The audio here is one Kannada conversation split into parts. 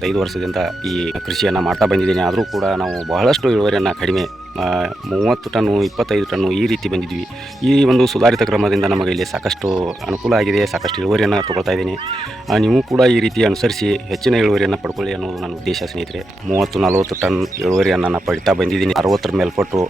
ಇಪ್ಪತ್ತೈದು ವರ್ಷದಿಂದ ಈ ಕೃಷಿಯನ್ನು ಮಾಡ್ತಾ ಬಂದಿದ್ದೀನಿ. ಆದರೂ ಕೂಡ ನಾವು ಬಹಳಷ್ಟು ಇಳುವರಿಯನ್ನು ಕಡಿಮೆ ಮೂವತ್ತು ಟನ್ನು, ಇಪ್ಪತ್ತೈದು ಟನ್ನು ಈ ರೀತಿ ಬಂದಿದ್ವಿ. ಈ ಒಂದು ಸುಧಾರಿತ ಕ್ರಮದಿಂದ ನಮಗೆ ಇಲ್ಲಿ ಸಾಕಷ್ಟು ಅನುಕೂಲ ಆಗಿದೆ, ಸಾಕಷ್ಟು ಇಳುವರಿಯನ್ನು ತೊಗೊಳ್ತಾ ಇದ್ದೀನಿ. ನೀವು ಕೂಡ ಈ ರೀತಿ ಅನುಸರಿಸಿ ಹೆಚ್ಚಿನ ಇಳುವರಿಯನ್ನು ಪಡ್ಕೊಳ್ಳಿ ಅನ್ನೋದು ನನ್ನ ಉದ್ದೇಶ ಸ್ನೇಹಿತರೆ. ಮೂವತ್ತು, ನಲವತ್ತು ಟನ್ ಇಳುವರಿಯನ್ನು ನಾನು ಪಡಿತಾ ಬಂದಿದ್ದೀನಿ. ಅರವತ್ತರ ಮೇಲ್ಪಟ್ಟು,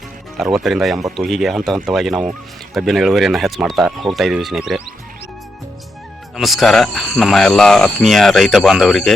ಅರವತ್ತರಿಂದ ಎಂಬತ್ತು ಹೀಗೆ ಹಂತ ಹಂತವಾಗಿ ನಾವು ಕಬ್ಬಿನ ಇಳುವರಿಯನ್ನು ಹೆಚ್ಚು ಮಾಡ್ತಾ ಹೋಗ್ತಾ ಇದ್ದೀವಿ ಸ್ನೇಹಿತರೆ. ನಮಸ್ಕಾರ. ನಮ್ಮ ಎಲ್ಲ ಆತ್ಮೀಯ ರೈತ ಬಾಂಧವರಿಗೆ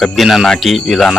ಕಬ್ಬಿನ ನಾಟಿ ವಿಧಾನ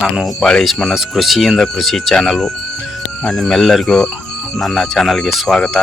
ನಾನು ಬಾಳೇಶ್ ಮನಸ್ ಕೃಷಿಯಿಂದ ಕೃಷಿ ಚಾನಲು ನಿಮ್ಮೆಲ್ಲರಿಗೂ ನನ್ನ ಚಾನಲ್ಗೆ ಸ್ವಾಗತ.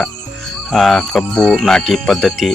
ಕಬ್ಬು ನಾಟಿ ಪದ್ಧತಿ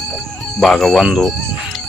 ಭಾಗ ಒಂದು.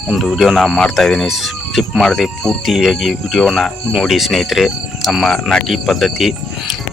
ಒಂದು ವಿಡಿಯೋನ ಮಾಡ್ತಾಯಿದ್ದೀನಿ ಸ್ಕಿಪ್ ಮಾಡದೆ ಪೂರ್ತಿಯಾಗಿ ವಿಡಿಯೋನ ನೋಡಿ ಸ್ನೇಹಿತರೆ, ನಮ್ಮ ನಾಟಿ ಪದ್ಧತಿ.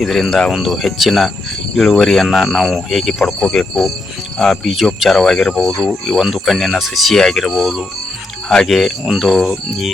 ಇದರಿಂದ ಒಂದು ಹೆಚ್ಚಿನ ಇಳುವರಿಯನ್ನು ನಾವು ಹೇಗೆ ಪಡ್ಕೋಬೇಕು ಬೀಜೋಪಚಾರವಾಗಿರ್ಬೋದು, ಈ ಒಂದು ಕಣ್ಣಿನ ಸಸಿ ಆಗಿರಬಹುದು ಹಾಗೆ ಒಂದು ಈ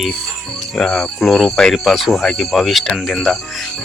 ಕ್ಲೋರೋಪೈರಿಪಾಸು ಹಾಗೆ ಬಾವಿಸ್ಟನ್ದಿಂದ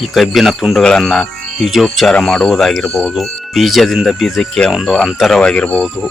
ಈ ಕಬ್ಬಿನ ತುಂಡುಗಳನ್ನು ಬೀಜೋಪಚಾರ ಮಾಡುವುದಾಗಿರ್ಬೋದು. ಬೀಜದಿಂದ ಬೀಜಕ್ಕೆ ಒಂದು ಅಂತರವಾಗಿರ್ಬೋದು.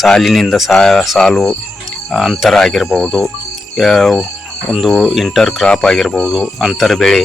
ಸಾಲಿನಿಂದ ಸಾಲು ಅಂತರ ಆಗಿರ್ಬೋದು. ಒಂದು ಇಂಟರ್ ಕ್ರಾಪ್ ಆಗಿರ್ಬೋದು. ಅಂತರ ಬೆಳೆ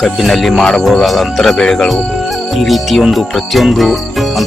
ಕಬ್ಬಿನಲ್ಲಿ ಮಾಡಬಹುದಾದ ಅಂತರ ಬೆಳೆಗಳು ಈ ರೀತಿಯೊಂದು ಪ್ರತಿಯೊಂದು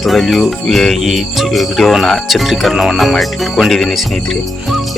ಹಂತದಲ್ಲಿಯೂ ಈ- ವಿಡಿಯೋನ ಚಿತ್ರೀಕರಣವನ್ನು ಮಾಡಿಟ್ಕೊಂಡಿದ್ದೀನಿ ಸ್ನೇಹಿತರೆ.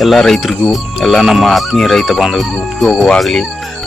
ಎಲ್ಲ ರೈತರಿಗೂ, ಎಲ್ಲ ನಮ್ಮ ಆತ್ಮೀಯ ರೈತ ಬಾಂಧವರಿಗೂ ಉಪಯೋಗವಾಗಲಿ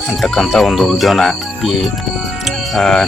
ಅಂತಕ್ಕಂಥ ಒಂದು ವಿಡಿಯೋನ ಈ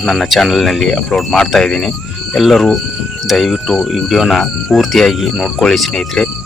ನನ್ನ ಚಾನಲ್ನಲ್ಲಿ ಅಪ್ಲೋಡ್ ಮಾಡ್ತಾ ಇದ್ದೀನಿ. ಎಲ್ಲರೂ ದಯವಿಟ್ಟು ಈ ವಿಡಿಯೋನ ಪೂರ್ತಿಯಾಗಿ ನೋಡ್ಕೊಳ್ಳಿ ಸ್ನೇಹಿತರೆ.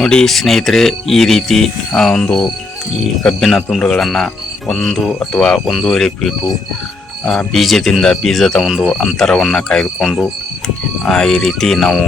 ನೋಡಿ ಸ್ನೇಹಿತರೆ, ಈ ರೀತಿ ಒಂದು ಈ ಕಬ್ಬಿನ ತುಂಡುಗಳನ್ನು ಒಂದು ಅಥವಾ ಒಂದೂವರೆ ಫೀಟು ಬೀಜದಿಂದ ಬೀಜದ ಒಂದು ಅಂತರವನ್ನು ಕಾಯ್ದುಕೊಂಡು ಈ ರೀತಿ ನಾವು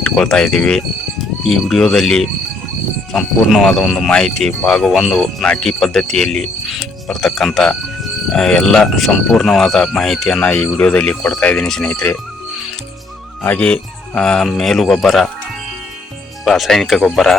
ಇಟ್ಕೊಳ್ತಾ ಇದ್ದೀವಿ. ಈ ವಿಡಿಯೋದಲ್ಲಿ ಸಂಪೂರ್ಣವಾದ ಒಂದು ಮಾಹಿತಿ ಭಾಗ ಒಂದು ನಾಟಿ ಪದ್ಧತಿಯಲ್ಲಿ ಬರ್ತಕ್ಕಂಥ ಎಲ್ಲ ಸಂಪೂರ್ಣವಾದ ಮಾಹಿತಿಯನ್ನು ಈ ವಿಡಿಯೋದಲ್ಲಿ ಕೊಡ್ತಾ ಇದ್ದೀನಿ ಸ್ನೇಹಿತರೆ. ಹಾಗೆ ಮೇಲು ಗೊಬ್ಬರ ರಾಸಾಯನಿಕ ಗೊಬ್ಬರ,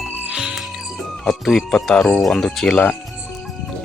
ಹತ್ತು, ಇಪ್ಪತ್ತಾರು, ಒಂದು ಚೀಲ,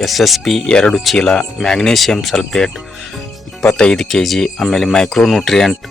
ಎಸ್ ಎಸ್ ಪಿ ಎರಡು ಚೀಲ ಮ್ಯಾಗ್ನೀಷಿಯಂ ಸಲ್ಫೇಟ್ ಇಪ್ಪತ್ತೈದು ಕೆ ಜಿ ಆಮೇಲೆ ಮೈಕ್ರೋನ್ಯೂಟ್ರಿಯಂಟ್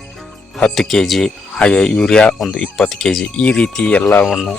ಹತ್ತು ಕೆ ಜಿ ಹಾಗೆ ಯೂರಿಯಾ ಒಂದು ಇಪ್ಪತ್ತು ಕೆ ಜಿ ಈ ರೀತಿ ಎಲ್ಲವನ್ನು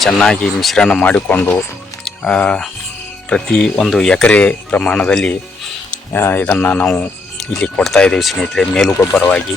ಚೆನ್ನಾಗಿ ಮಿಶ್ರಣ ಮಾಡಿಕೊಂಡು ಪ್ರತಿ ಒಂದು ಎಕರೆ ಪ್ರಮಾಣದಲ್ಲಿ ಇದನ್ನು ನಾವು ಇಲ್ಲಿ ಕೊಡ್ತಾ ಇದ್ದೇವೆ ಸ್ನೇಹಿತರೆ ಮೇಲು ಗೊಬ್ಬರವಾಗಿ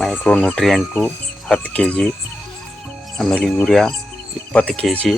ಮೈಕ್ರೋ ನ್ಯೂಟ್ರಿಯೆಂಟು ಹತ್ತು ಕೆ ಜಿ ಆಮೇಲೆ ಯೂರಿಯಾ ಇಪ್ಪತ್ತು ಕೆ ಜಿ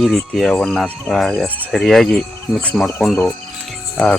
ಈ ರೀತಿ ಅವನ್ನು ಸರಿಯಾಗಿ ಮಿಕ್ಸ್ ಮಾಡಿಕೊಂಡು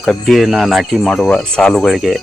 ಕಬ್ಬಿನ ನಾಟಿ ಮಾಡುವ ಸಾಲುಗಳಿಗೆ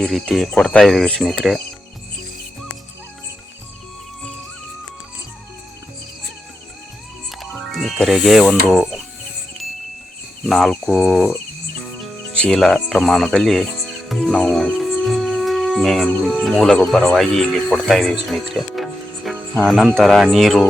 ಈ ರೀತಿ ಕೊಡ್ತಾ ಇದ್ದೀವಿ ಸ್ನೇಹಿತರೆ. ಎಕರೆಗೆ ಒಂದು ನಾಲ್ಕು ಚೀಲ ಪ್ರಮಾಣದಲ್ಲಿ ನಾವು ಮೇ ಮೂಲ ಗೊಬ್ಬರವಾಗಿ ಇಲ್ಲಿ ಕೊಡ್ತಾ ಇದ್ದೀವಿ ಸ್ನೇಹಿತರೆ. ನಂತರ ನೀರು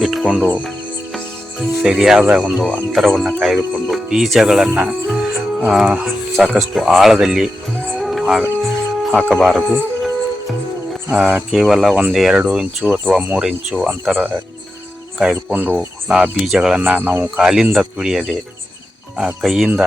ಬಿಟ್ಕೊಂಡು ಸರಿಯಾದ ಒಂದು ಅಂತರವನ್ನು ಕಾಯ್ದುಕೊಂಡು ಬೀಜಗಳನ್ನು ಸಾಕಷ್ಟು ಆಳದಲ್ಲಿ ಹಾಕಬಾರದು. ಕೇವಲ ಒಂದು ಎರಡು ಇಂಚು ಅಥವಾ ಮೂರು ಇಂಚು ಅಂತರ ಕಾಯ್ದುಕೊಂಡು ಆ ಬೀಜಗಳನ್ನು ನಾವು ಕಾಲಿಂದ ತುಳಿಯದೆ ಕೈಯಿಂದ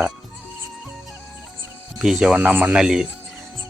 ಬೀಜವನ್ನು ಮಣ್ಣಲ್ಲಿ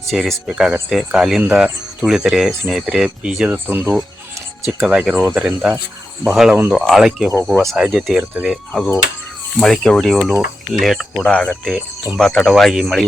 ಸೇರಿಸಬೇಕಾಗತ್ತೆ. ಕಾಲಿಂದ ತುಳಿದರೆ ಸ್ನೇಹಿತರೆ ಬೀಜದ ತುಂಡು ಚಿಕ್ಕದಾಗಿರುವುದರಿಂದ ಬಹಳ ಒಂದು ಆಳಕ್ಕೆ ಹೋಗುವ ಸಾಧ್ಯತೆ ಇರ್ತದೆ. ಅದು ಮೊಳಕೆ ಹೊಡೆಯಲು ಲೇಟ್ ಕೂಡ ಆಗತ್ತೆ. ತುಂಬ ತಡವಾಗಿ ಮೊಳಕೆ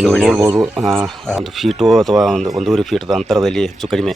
ಆ, ಒಂದು ಫೀಟು ಅಥವಾ ಒಂದು ಒಂದೂವರೆ ಫೀಟದ ಅಂತರದಲ್ಲಿ ಹೆಚ್ಚು ಕಡಿಮೆ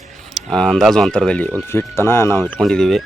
ಅಂದಾಜು ಅಂತರದಲ್ಲಿ ಒಂದು ಫೀಟ್ ತನ ನಾವು ಇಟ್ಕೊಂಡಿದ್ದೀವಿ.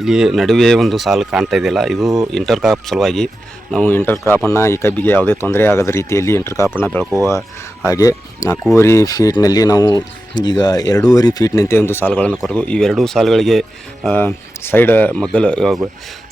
ಇಲ್ಲಿ ನಡುವೆ ಒಂದು ಸಾಲು ಕಾಣ್ತಾ ಇದೆಯಲ್ಲ, ಇದು ಇಂಟರ್ ಕ್ರಾಪ್ ಸಲುವಾಗಿ. ನಾವು ಇಂಟರ್ ಕ್ರಾಪನ್ನು ಈ ಕಬ್ಬಿಗೆ ಯಾವುದೇ ತೊಂದರೆ ಆಗದ ರೀತಿಯಲ್ಲಿ ಇಂಟರ್ ಕ್ರಾಪನ್ನು ಬೆಳ್ಕುವ ಹಾಗೆ ನಾಲ್ಕೂವರೆ ಫೀಟ್ನಲ್ಲಿ ನಾವು ಈಗ ಎರಡೂವರೆ ಫೀಟ್ನಂತೆ ಒಂದು ಸಾಲುಗಳನ್ನು ಕೊರೆದು ಇವೆರಡೂ ಸಾಲುಗಳಿಗೆ ಸೈಡ್ ಮಗ್ಗಲ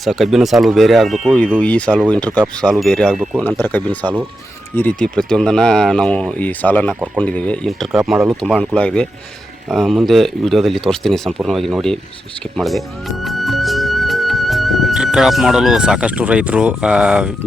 ಸ, ಕಬ್ಬಿನ ಸಾಲು ಬೇರೆ ಆಗಬೇಕು, ಇದು ಈ ಸಾಲು ಇಂಟರ್ ಕ್ರಾಪ್ ಸಾಲು ಬೇರೆ ಆಗಬೇಕು, ನಂತರ ಕಬ್ಬಿನ ಸಾಲು. ಈ ರೀತಿ ಪ್ರತಿಯೊಂದನ್ನು ನಾವು ಈ ಸಾಲನ್ನು ಕೊರ್ಕೊಂಡಿದ್ದೀವಿ. ಇಂಟರ್ ಕ್ರಾಪ್ ಮಾಡಲು ತುಂಬ ಅನುಕೂಲ ಆಗಿದೆ. ಮುಂದೆ ವಿಡಿಯೋದಲ್ಲಿ ತೋರಿಸ್ತೀನಿ, ಸಂಪೂರ್ಣವಾಗಿ ನೋಡಿ, ಸ್ಕಿಪ್ ಮಾಡಿದೆ. ಕ್ರಾಪ್ ಮಾಡಲು ಸಾಕಷ್ಟು ರೈತರು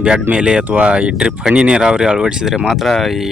ಬ್ಯಾಡ್ ಮೇಲೆ ಅಥವಾ ಈ ಡ್ರಿಪ್ ಹನಿ ನೀರಾವರಿ ಅಳವಡಿಸಿದರೆ ಮಾತ್ರ ಈ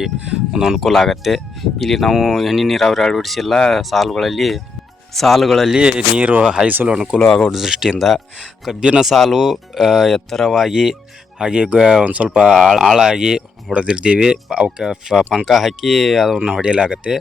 ಒಂದು ಅನುಕೂಲ ಆಗುತ್ತೆ. ಇಲ್ಲಿ ನಾವು ಹನಿ ನೀರಾವರಿ ಅಳವಡಿಸಿಲ್ಲ, ಸಾಲುಗಳಲ್ಲಿ ಸಾಲುಗಳಲ್ಲಿ ನೀರು ಹಾಯಿಸಲು ಅನುಕೂಲ ಆಗೋ ದೃಷ್ಟಿಯಿಂದ ಕಬ್ಬಿನ ಸಾಲು ಎತ್ತರವಾಗಿ ಹಾಗೆ ಗ, ಒಂದು ಸ್ವಲ್ಪ ಆಳ- ಆಳಾಗಿ ಹೊಡೆದಿರ್ತೀವಿ. ಅವಕ್ಕೆ ಪಂಕ ಹಾಕಿ ಅದನ್ನು ಹೊಡೆಯಲಾಗುತ್ತೆ.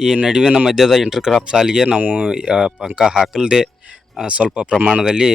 ಈ ನಡುವಿನ ಮಧ್ಯದ ಇಂಟರ್ ಕ್ರಾಪ್ ಸಾಲಿಗೆ ನಾವು ಪಂಕ ಹಾಕಲ್ದೆ ಸ್ವಲ್ಪ ಪ್ರಮಾಣದಲ್ಲಿ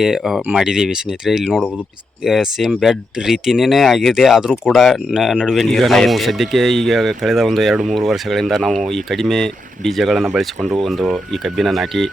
ಮಾಡಿದ್ದೀವಿ ಸ್ನೇಹಿತರೆ. ಇಲ್ಲಿ ನೋಡಬಹುದು ಸೇಮ್ ಬೆಡ್ ರೀತಿನೇ ಆಗಿದೆ. ಆದರೂ ಕೂಡ ನಡುವೆ ನೀರು ನಾವು ಸದ್ಯಕ್ಕೆ ಈಗ ಕಳೆದ ಒಂದು ಎರಡು ಮೂರು ವರ್ಷಗಳಿಂದ ನಾವು ಈ ಕಡಿಮೆ ಬೀಜಗಳನ್ನು ಬಳಸಿಕೊಂಡು ಒಂದು ಈ ಕಬ್ಬಿನ ನಾಟಿ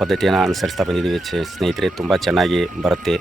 ಪದ್ಧತಿಯನ್ನು ಅನುಸರಿಸ್ತಾ ಬಂದಿದ್ದೀವಿ ಸ್ನೇಹಿತರೆ. ತುಂಬ ಚೆನ್ನಾಗಿ ಬರುತ್ತೆ.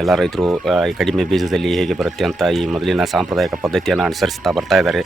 ಎಲ್ಲ ರೈತರು ಈ ಕಡಿಮೆ ಬೀಜದಲ್ಲಿ ಹೇಗೆ ಬರುತ್ತೆ ಅಂತ ಈ ಮೊದಲಿನ ಸಾಂಪ್ರದಾಯಿಕ ಪದ್ಧತಿಯನ್ನು ಅನುಸರಿಸ್ತಾ ಬರ್ತಾ ಇದ್ದಾರೆ.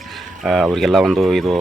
ಅವರಿಗೆಲ್ಲ ಒಂದು ಇದು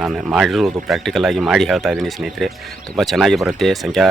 ನಾನು ಮಾಡಿರೋದು ಪ್ರಾಕ್ಟಿಕಲ್ ಆಗಿ ಮಾಡಿ ಹೇಳ್ತಾ ಇದ್ದೀನಿ ಸ್ನೇಹಿತರೆ. ತುಂಬ ಚೆನ್ನಾಗಿ ಬರುತ್ತೆ. ಸಂಖ್ಯಾ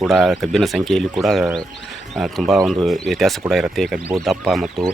ಕೂಡ, ಕಬ್ಬಿನ ಸಂಖ್ಯೆಯಲ್ಲಿ ಕೂಡ ತುಂಬ ಒಂದು ವ್ಯತ್ಯಾಸ ಕೂಡ ಇರುತ್ತೆ. ಕಬ್ಬು, ದಪ್ಪ ಮತ್ತು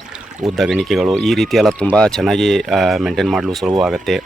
ಉದ್ದ ಗಣಿಕೆಗಳು ಈ ರೀತಿಯೆಲ್ಲ ತುಂಬ ಚೆನ್ನಾಗಿ ಮೇಂಟೈನ್ ಮಾಡಲು ಸುಲಭ ಆಗುತ್ತೆ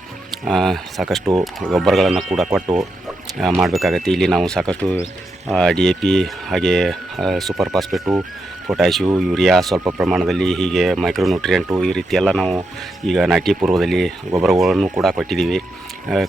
ಸಾಕಷ್ಟು ಗೊಬ್ಬರಗಳನ್ನು ಕೂಡ ಕೊಟ್ಟು ಮಾಡಬೇಕಾಗತ್ತೆ. ಇಲ್ಲಿ ನಾವು ಸಾಕಷ್ಟು ಡಿ ಎ ಪಿ ಹಾಗೆ ಸೂಪರ್ ಫಾಸ್ಫೇಟು ಪೊಟ್ಯಾಶು ಯೂರಿಯಾ ಸ್ವಲ್ಪ ಪ್ರಮಾಣದಲ್ಲಿ ಹೀಗೆ ಮೈಕ್ರೋನ್ಯೂಟ್ರಿಯೆಂಟು ಈ ರೀತಿ ಎಲ್ಲ ನಾವು ಈಗ ನಾಟಿ ಪೂರ್ವದಲ್ಲಿ ಗೊಬ್ಬರಗಳನ್ನು ಕೂಡ ಕೊಟ್ಟಿದ್ದೀವಿ.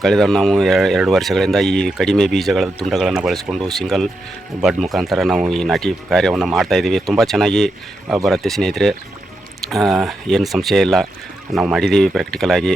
ಕಳೆದ ನಾವು ಎರಡು ವರ್ಷಗಳಿಂದ ಈ ಕಡಿಮೆ ಬೀಜಗಳ ತುಂಡಗಳನ್ನು ಬಳಸಿಕೊಂಡು ಸಿಂಗಲ್ ಬಡ್ ಮುಖಾಂತರ ನಾವು ಈ ನಾಟಿ ಕಾರ್ಯವನ್ನು ಮಾಡ್ತಾಯಿದ್ದೀವಿ ತುಂಬ ಚೆನ್ನಾಗಿ ಬರುತ್ತೆ ಸ್ನೇಹಿತರೆ. ಏನು ಸಂಶಯ ಇಲ್ಲ. ನಾವು ಮಾಡಿದ್ದೀವಿ ಪ್ರಾಕ್ಟಿಕಲಾಗಿ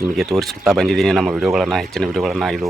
ನಿಮಗೆ ತೋರಿಸ್ತಾ ಬಂದಿದ್ದೀನಿ. ನಮ್ಮ ವಿಡಿಯೋಗಳನ್ನು, ಹೆಚ್ಚಿನ ವಿಡಿಯೋಗಳನ್ನು ಇದು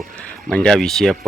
Mandya V C F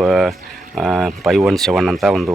five one seven ಅಂತ ಒಂದು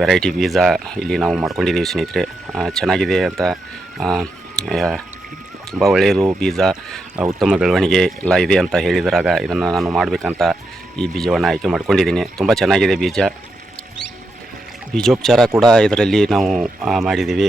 ವೆರೈಟಿ ಬೀಜ ಇಲ್ಲಿ ನಾವು ಮಾಡ್ಕೊಂಡಿದ್ದೀವಿ ಸ್ನೇಹಿತರೆ. ಚೆನ್ನಾಗಿದೆ ಅಂತ ತುಂಬ ಒಳ್ಳೆಯದು ಬೀಜ ಉತ್ತಮ ಬೆಳವಣಿಗೆ ಎಲ್ಲ ಇದೆ ಅಂತ ಹೇಳಿದ್ರಾಗ ಇದನ್ನು ನಾನು ಮಾಡಬೇಕಂತ ಈ ಬೀಜವನ್ನು ಆಯ್ಕೆ ಮಾಡ್ಕೊಂಡಿದ್ದೀನಿ. ತುಂಬ ಚೆನ್ನಾಗಿದೆ ಬೀಜ. ಬೀಜೋಪಚಾರ ಕೂಡ ಇದರಲ್ಲಿ ನಾವು ಮಾಡಿದ್ದೀವಿ.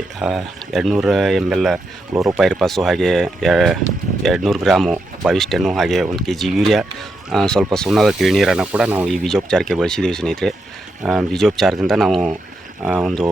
ಎರಡುನೂರು ಎಂ ಎಲ್ ಕ್ಲೋರೋಪೈರ್ಪಾಸು ಹಾಗೆ ಎರಡುನೂರು ಗ್ರಾಮು ಬಾವಿಷ್ಟೆನ್ನು ಹಾಗೆ ಒಂದು ಕೆ ಜಿ ಯೂರಿಯಾ ಸ್ವಲ್ಪ ಸುಣ್ಣದ ತಿಳಿನೀರನ್ನು ಕೂಡ ನಾವು ಈ ಬೀಜೋಪಚಾರಕ್ಕೆ ಬಳಸಿದ್ದೀವಿ ಸ್ನೇಹಿತರೆ. ಬೀಜೋಪಚಾರದಿಂದ ನಾವು ಒಂದು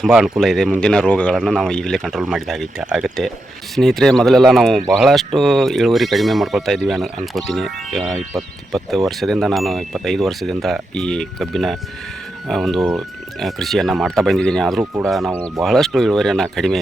ತುಂಬ ಅನುಕೂಲ ಇದೆ. ಮುಂದಿನ ರೋಗಗಳನ್ನು ನಾವು ಈಗಲೇ ಕಂಟ್ರೋಲ್ ಮಾಡಿದಾಗೈತೆ ಆಗುತ್ತೆ. ಸ್ನೇಹಿತರೆ, ಮೊದಲೆಲ್ಲ ನಾವು ಬಹಳಷ್ಟು ಇಳುವರಿ ಕಡಿಮೆ ಮಾಡ್ಕೊಳ್ತಾ ಇದ್ವಿ ಅನ್, ಅನ್ಕೋತೀನಿ. ಇಪ್ಪತ್ತು ಇಪ್ಪತ್ತು ವರ್ಷದಿಂದ ನಾನು, ಇಪ್ಪತ್ತೈದು ವರ್ಷದಿಂದ ಈ ಕಬ್ಬಿನ ಒಂದು ಕೃಷಿಯನ್ನು ಮಾಡ್ತಾ ಬಂದಿದ್ದೀನಿ. ಆದರೂ ಕೂಡ ನಾವು ಬಹಳಷ್ಟು ಇಳುವರಿಯನ್ನು ಕಡಿಮೆ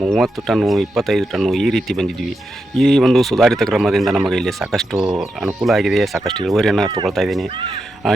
ಮೂವತ್ತು ಟನ್ನು ಇಪ್ಪತ್ತೈದು ಟನ್ನು ಈ ರೀತಿ ಬಂದಿದ್ವಿ ಈ ಒಂದು ಸುಧಾರಿತ ಕ್ರಮದಿಂದ ನಮಗೆ ಇಲ್ಲಿ ಸಾಕಷ್ಟು ಅನುಕೂಲ ಆಗಿದೆ ಸಾಕಷ್ಟು ಇಳುವರಿಯನ್ನು ತೊಗೊಳ್ತಾ ಇದ್ದೀನಿ.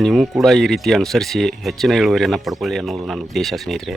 ನೀವು ಕೂಡ ಈ ರೀತಿ ಅನುಸರಿಸಿ ಹೆಚ್ಚಿನ ಇಳುವರಿಯನ್ನು ಪಡ್ಕೊಳ್ಳಿ ಅನ್ನೋದು ನನ್ನ ಉದ್ದೇಶ ಸ್ನೇಹಿತರೆ.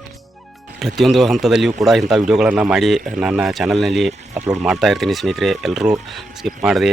ಪ್ರತಿಯೊಂದು ಹಂತದಲ್ಲಿಯೂ ಕೂಡ ಇಂಥ ವಿಡಿಯೋಗಳನ್ನು ಮಾಡಿ ನನ್ನ ಚಾನಲ್ನಲ್ಲಿ ಅಪ್ಲೋಡ್ ಮಾಡ್ತಾ ಇರ್ತೀನಿ ಸ್ನೇಹಿತರೆ. ಎಲ್ಲರೂ ಸ್ಕಿಪ್ ಮಾಡದೆ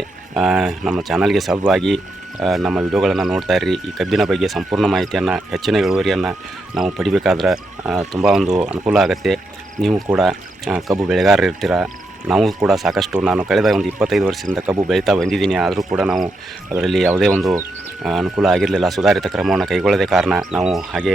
ನಮ್ಮ ಚಾನಲ್ಗೆ ಸಬ್ ಆ, ನಮ್ಮ ವಿಡಿಯೋಗಳನ್ನು ನೋಡ್ತಾ ಇರ್ರಿ. ಈ ಕಬ್ಬಿನ ಬಗ್ಗೆ ಸಂಪೂರ್ಣ ಮಾಹಿತಿಯನ್ನು, ಹೆಚ್ಚಿನ ಇಳುವರಿಯನ್ನು ನಾವು ಪಡಿಬೇಕಾದ್ರೆ ತುಂಬ ಒಂದು ಅನುಕೂಲ ಆಗುತ್ತೆ. ನೀವು ಕೂಡ ಕಬ್ಬು ಬೆಳೆಗಾರರು ಇರ್ತೀರ? ನಾವು ಕೂಡ ಸಾಕಷ್ಟು, ನಾನು ಕಳೆದ ಒಂದು ಇಪ್ಪತ್ತೈದು ವರ್ಷದಿಂದ ಕಬ್ಬು ಬೆಳೀತಾ ಬಂದಿದ್ದೀನಿ. ಆದರೂ ಕೂಡ ನಾವು ಅದರಲ್ಲಿ ಯಾವುದೇ ಒಂದು ಅನುಕೂಲ ಆಗಿರಲಿಲ್ಲ. ಸುಧಾರಿತ ಕ್ರಮವನ್ನು ಕೈಗೊಳ್ಳದೆ ಕಾರಣ ನಾವು ಹಾಗೆ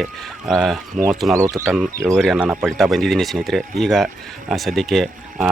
ಮೂವತ್ತು, ನಲವತ್ತು ಟನ್ ಇಳುವರಿಯನ್ನು ನಾನು ಪಡಿತಾ ಬಂದಿದ್ದೀನಿ ಸ್ನೇಹಿತರೆ. ಈಗ ಸದ್ಯಕ್ಕೆ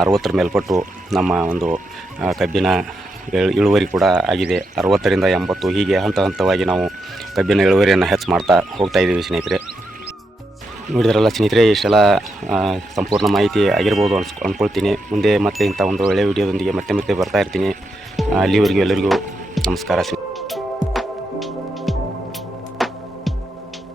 ಅರವತ್ತರ ಮೇಲ್ಪಟ್ಟು ನಮ್ಮ ಒಂದು ಕಬ್ಬಿನ ಇಳುವರಿ ಕೂಡ ಆಗಿದೆ. ಅರವತ್ತರಿಂದ ಎಂಬತ್ತು. ಹೀಗೆ ಹಂತ ಹಂತವಾಗಿ ನಾವು ಕಬ್ಬಿನ ಇಳುವರಿಯನ್ನು ಹೆಚ್ಚು ಮಾಡ್ತಾ ಹೋಗ್ತಾ ಇದ್ದೀವಿ ಸ್ನೇಹಿತರೆ. ನೋಡಿದ್ರಲ್ಲ ಸ್ನೇಹಿತರೆ, ಇಷ್ಟೆಲ್ಲ ಸಂಪೂರ್ಣ ಮಾಹಿತಿ ಆಗಿರ್ಬೋದು ಅನ್ಸ್ ಅಂದ್ಕೊಳ್ತೀನಿ ಮುಂದೆ ಮತ್ತೆ ಇಂಥ ಒಂದು ಒಳ್ಳೆಯ ವಿಡಿಯೋದೊಂದಿಗೆ ಮತ್ತೆ ಮತ್ತೆ ಬರ್ತಾ ಇರ್ತೀನಿ. ಅಲ್ಲಿವರೆಗೂ ಎಲ್ಲರಿಗೂ ನಮಸ್ಕಾರ